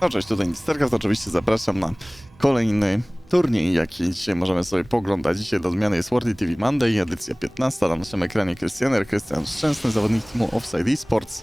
No cześć, tutaj Nistergas, oczywiście zapraszam na kolejny turniej, jaki dzisiaj możemy sobie poglądać. Dzisiaj do zmiany jest World TV Monday, edycja 15, na naszym ekranie Krystianer, Krystian Szczęsny, zawodnik teamu Offside Esports.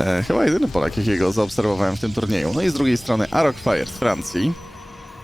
E, chyba jedyny Polak, jakiego zaobserwowałem w tym turnieju. No i z drugiej strony Arok Fire z Francji,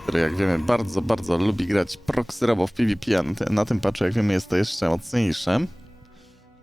który jak wiemy bardzo, bardzo lubi grać proxy robo w PvP, a na tym patchu jak wiemy jest to jeszcze mocniejsze.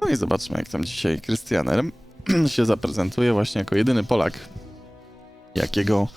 No i zobaczmy jak tam dzisiaj Krystianer się zaprezentuje właśnie jako jedyny Polak, jakiego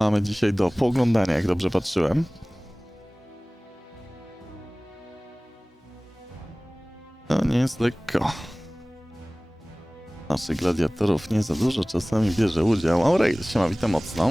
mamy dzisiaj do pooglądania, jak dobrze patrzyłem. To nie jest lekko. Naszych gladiatorów nie za dużo czasami bierze udział. Aurel, siema, witam mocno.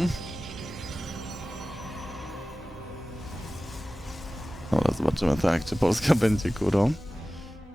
Dobra, zobaczymy tak, czy Polska będzie kurą.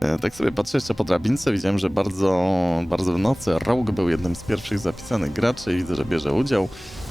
E, Tak sobie patrzę jeszcze po drabince, widziałem, że bardzo, bardzo w nocy Rogue był jednym z pierwszych zapisanych graczy i widzę, że bierze udział.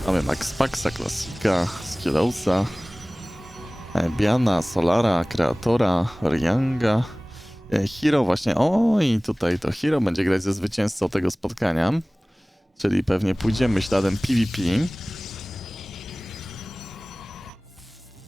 Mamy Max Paxa, Klasika, Skillausa, e, Biana, Solara, Kreatora, Ryanga, e, Hiro właśnie, o i tutaj to Hiro będzie grać ze zwycięzcą tego spotkania, czyli pewnie pójdziemy śladem PvP.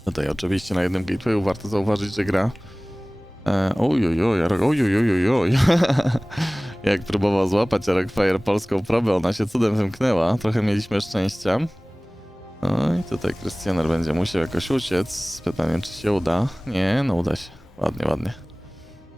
Tutaj oczywiście na jednym gatewayu warto zauważyć, że gra Ojojoj, ojojojoj. Jak próbował złapać Arek Fire polską probę, ona się cudem wymknęła. Trochę mieliśmy szczęścia. No i tutaj Krystianer będzie musiał jakoś uciec. Z pytaniem, czy się uda. Nie, no uda się. Ładnie, ładnie.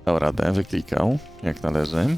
Dał radę, wyklikał, jak należy.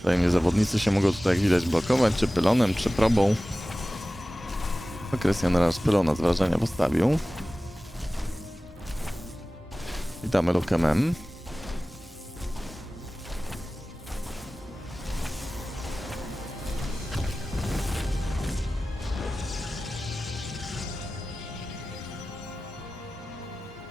Wzajemnie zawodnicy się mogą tutaj, jak widać, blokować, czy pylonem, czy probą. No, Krystianer aż pylona z wrażenia postawił. Witamy Lukemem.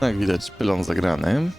Jak widać, pylon zagrany.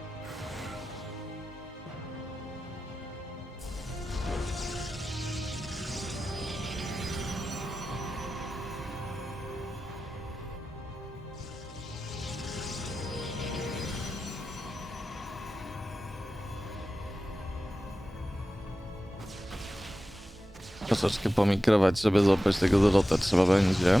Troszeczkę pomikrować, żeby złapać tego Dorota trzeba będzie.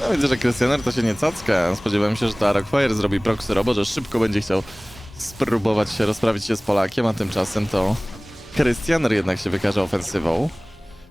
No widzę, że Krystianer to się nie cacka. Spodziewałem się, że to Arokfire zrobi proxy robo, że szybko będzie chciał spróbować się rozprawić się z Polakiem, a tymczasem to Krystianer jednak się wykaże ofensywą.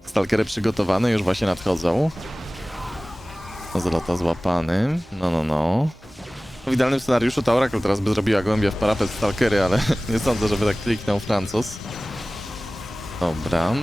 Stalkery przygotowane, już właśnie nadchodzą. No Zolota złapany. No, no, no. W idealnym scenariuszu ta Oracle teraz by zrobiła głębia w parapet Stalkery, ale nie sądzę, żeby tak kliknął Francuz. Dobra.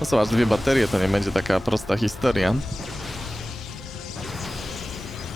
No są aż dwie baterie, to nie będzie taka prosta historia.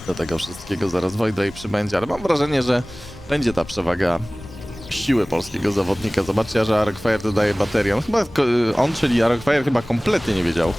Do tego wszystkiego zaraz Wojda i przybędzie, ale mam wrażenie, że będzie ta przewaga siły polskiego zawodnika. Zobaczcie, że Arokfire dodaje baterię. On, chyba, on, czyli Arokfire chyba kompletnie nie wiedział,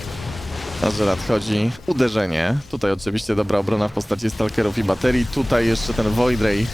że nadchodzi uderzenie. Tutaj oczywiście dobra obrona w postaci stalkerów i baterii. Tutaj jeszcze ten Void Ray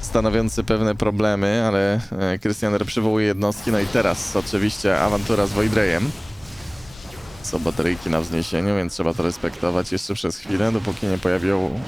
stanowiący pewne problemy, ale e, Krystianer przywołuje jednostki. No i teraz oczywiście awantura z Voidreyem. Są bateryjki na wzniesieniu, więc trzeba to respektować jeszcze przez chwilę, dopóki nie pojawią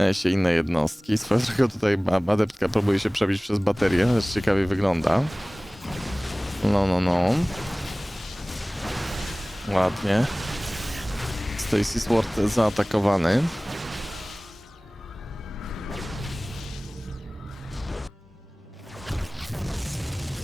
e, się inne jednostki. Swoją drogą tutaj adeptka próbuje się przebić przez baterię, lecz ciekawie wygląda. No, no, no. Ładnie. Stacy Sword zaatakowany.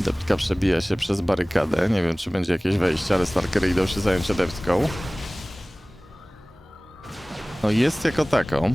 Deptka przebija się przez barykadę. Nie wiem, czy będzie jakieś wejście, ale Starkery idą się zająć adeptką. No jest jako taką.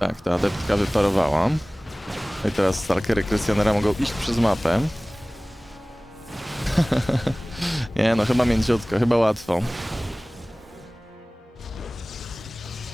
Tak, ta adeptka wyparowała. No i teraz Stalkery Krystianera mogą iść przez mapę. Nie no, chyba mięciutko, chyba łatwo.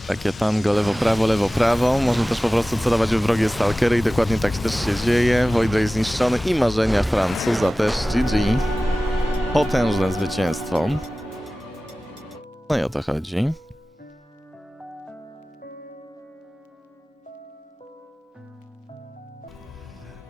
Takie tango lewo-prawo, lewo-prawo. Można też po prostu celować w wrogie stalkery i dokładnie tak też się dzieje. Voidray zniszczony i marzenia Francuza też GG. Potężne zwycięstwo. No i o to chodzi.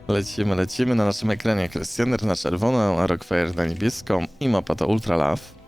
Lecimy, lecimy na naszym ekranie Christianer na czerwoną, a Rockfire na niebieską i mapa to Ultra Love.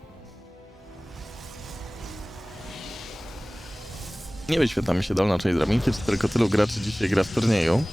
Nie wyświetla mi się dolna część drabinki, tylko tylu graczy dzisiaj gra w turnieju.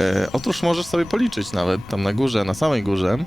E, otóż możesz sobie policzyć nawet tam na górze, na samej górze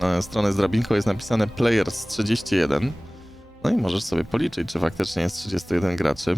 e, strony z drabinką jest napisane Players 31. No i możesz sobie policzyć, czy faktycznie jest 31 graczy.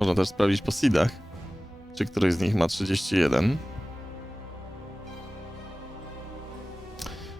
Można też sprawdzić po seedach, czy któryś z nich ma 31.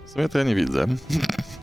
W sumie to ja nie widzę.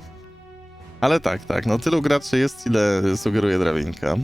Ale tak, tak, no tylu graczy jest, ile sugeruje drabinka.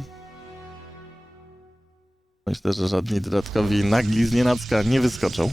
Myślę, że żadni dodatkowi nagli z nienacka nie wyskoczą.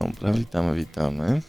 Dobra, witamy, witamy.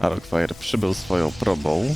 A Rockfire przybył swoją probą.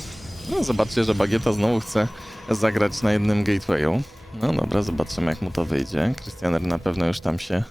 No, zobaczcie, że Bagieta znowu chce zagrać na jednym gatewayu. No dobra, zobaczymy jak mu to wyjdzie. Christianer na pewno już tam się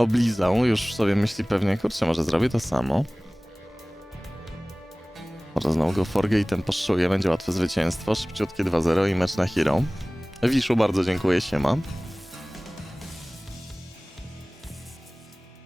oblizał. Już sobie myśli pewnie, kurczę, może zrobię to samo. Może znowu go forgate'em poszczuje, będzie łatwe zwycięstwo. Szybciutkie 2-0 i mecz na hero. Wiszu, bardzo dziękuję, siema.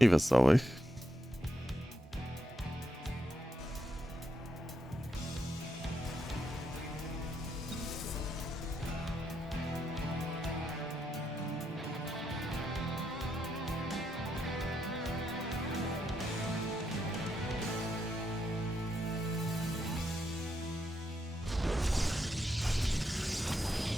I wesołych.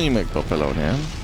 zacznijmy jak popelał, nie?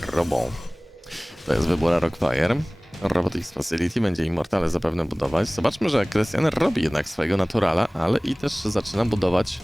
Robą. To jest wybór Rockfire. Robotics Facility będzie Immortale zapewne budować. Zobaczmy, że Christian robi jednak swojego naturala, ale i też zaczyna budować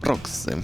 proxy.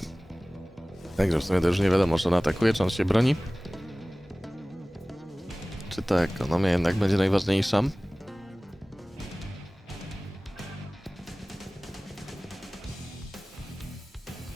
Także w sumie to już nie wiadomo, czy on atakuje, czy on się broni. Czy ta ekonomia jednak będzie najważniejsza?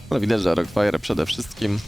Ale widać, że Rockfire przede wszystkim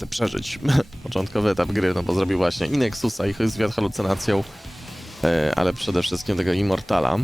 chce przeżyć początkowy etap gry, no bo zrobił właśnie i Nexusa, i halucynacją, e, ale przede wszystkim tego Immortala.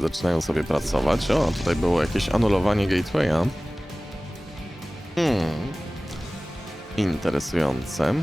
Zaczynają sobie pracować. O, tutaj było jakieś anulowanie gatewaya. Hmm. Interesujące.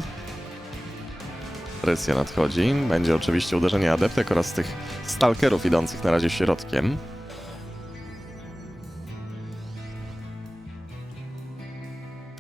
Presja nadchodzi. Będzie oczywiście uderzenie adeptek oraz tych stalkerów idących na razie środkiem.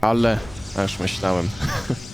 Ale, a już myślałem.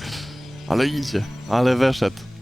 ale idzie, ale weszedł.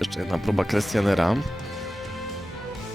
Jeszcze jedna próba Krystianera.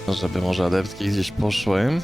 Żeby może adeptki gdzieś poszły.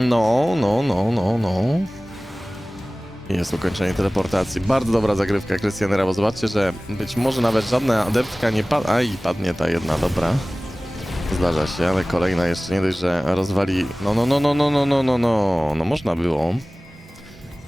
No, no, no, no, no. Jest ukończenie teleportacji. Bardzo dobra zagrywka Krystianera, bo zobaczcie, że być może nawet żadna adeptka nie padnie. A i padnie ta jedna, dobra. Zdarza się, ale kolejna jeszcze nie dość, że rozwali. No, no, no, no, no, no, no, no, no. No można było.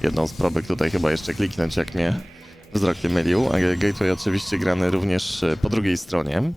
Jedną z probek tutaj chyba jeszcze kliknąć, jak mnie wzrok nie mylił. Gateway oczywiście grany również e, po drugiej stronie.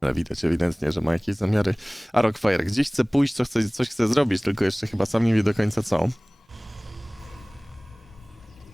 Ale widać ewidentnie, że ma jakieś zamiary. A Rockfire gdzieś chce pójść, co chce, coś chce zrobić, tylko jeszcze chyba sam nie wie do końca co.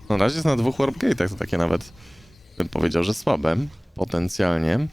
No na razie jest na dwóch Warp Gate'ach, to takie nawet bym powiedział, że słabe, potencjalnie.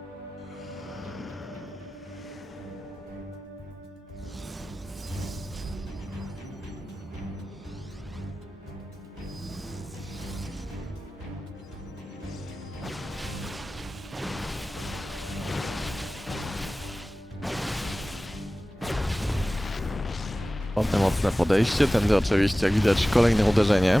Potem mocne podejście, tędy oczywiście jak widać kolejne uderzenie.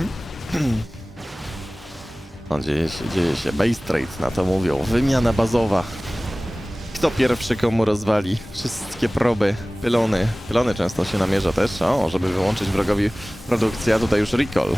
No dzieje się, dzieje się. Base trade na to mówią. Wymiana bazowa. Kto pierwszy komu rozwali? Wszystkie proby, pylony. Pylony często się namierza też, o, żeby wyłączyć wrogowi produkcję, a tutaj już recall.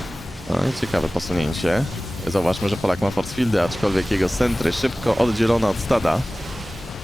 No i ciekawe posunięcie. Zauważmy, że Polak ma force fieldy, aczkolwiek jego centry szybko oddzielone od stada.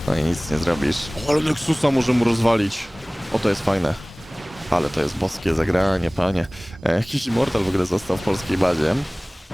No i nic nie zrobisz. O, ale Nexusa może mu rozwalić. O, to jest fajne. Ale to jest boskie zagranie, panie. E, jakiś Immortal w ogóle został w polskiej bazie.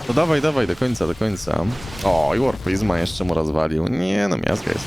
To dawaj, dawaj, do końca, do końca. O, i Warprisma jeszcze mu rozwalił. Nie no, miazga jest.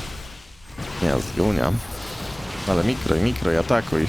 Miazgunia. Ale mikro i mikro i atakuj.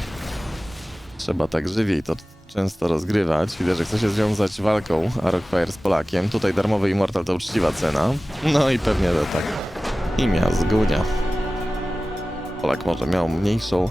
Trzeba tak żywiej to często rozgrywać. Widać, że chce się związać walką Rockfire z Polakiem. Tutaj darmowy Immortal to uczciwa cena. No i pewnie, że tak. I miazgunia. Polak może miał mniejszą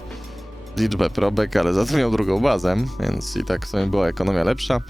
liczbę probek, ale za to miał drugą bazę, więc i tak w sumie była ekonomia lepsza.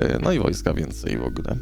Yy, No i wojska więcej w ogóle.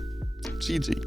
GG.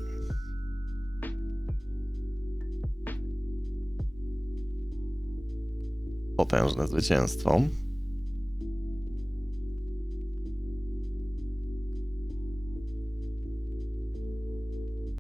Potężne zwycięstwo.